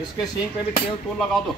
इसके सींग पे भी तेल तो लगा दो।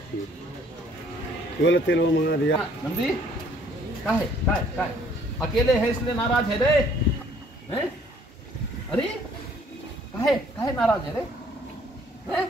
तेल तेल वो मंगा दिया। नंदी काहे काहे काहे? अकेले है इसलिए नाराज़ है रे। हैं? अरे का काहे नाराज़ है रे? हैं?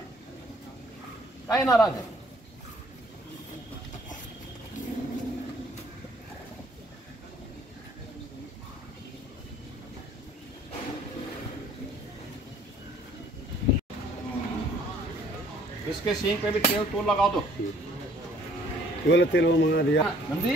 काहे नाराज़ है? इसके सींग पे भी तेल तो लगा दो। तेल तेल वो मंगा दिया। नंदी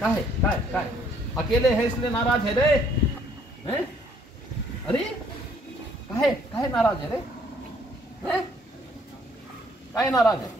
काहे काहे काहे अकेले है इसलिए नाराज़ है रे। हैं? अरे का काहे नाराज़ है रे? हैं? काहे नाराज़ है?